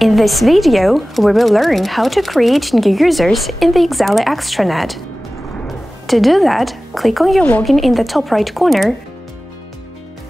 In this video, we will learn how to create new users in the Exely extranet. To do that, click on your login in the top right corner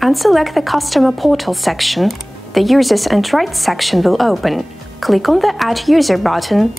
and select the Customer Portal section. The Users and Rights section will open. Click on the Add User button.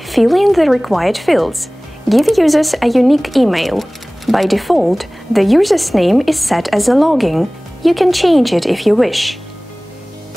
Fill in the required fields. Give users a unique email. By default, the user's name is set as a login. You can change it if you wish.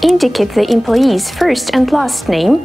Indicate the employee's first and last name,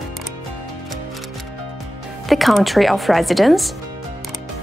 the country of residence,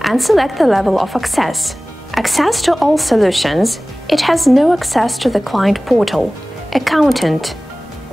and select the level of access. Access to all solutions. It has no access to the client portal. Accountant.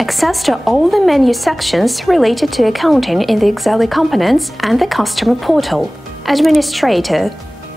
Access to all the menu sections related to accounting in the Exely components and the customer portal. Administrator.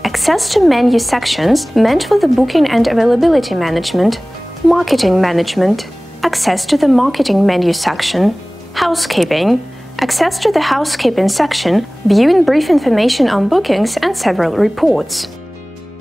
Access to menu sections meant for the booking and availability management, marketing management, access to the marketing menu section, housekeeping, access to the housekeeping section, viewing brief information on bookings and several reports.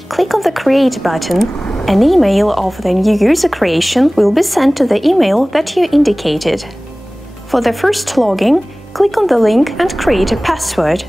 Click on the Create button. An email of the new user creation will be sent to the email that you indicated. For the first login, click on the link and create a password.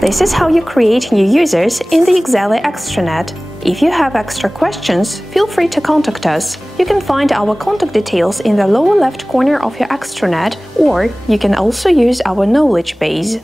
This is how you create new users in the Exely extranet. If you have extra questions, feel free to contact us. You can find our contact details in the lower left corner of your extranet, or you can also use our knowledge base.